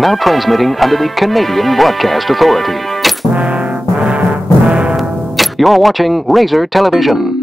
now transmitting under the Canadian Broadcast Authority. You're watching Razer Television.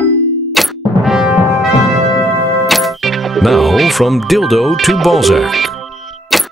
Now, from dildo to Balzac.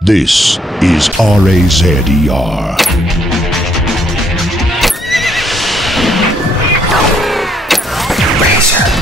This is R-A-Z-E-R.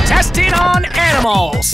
Testing on animals.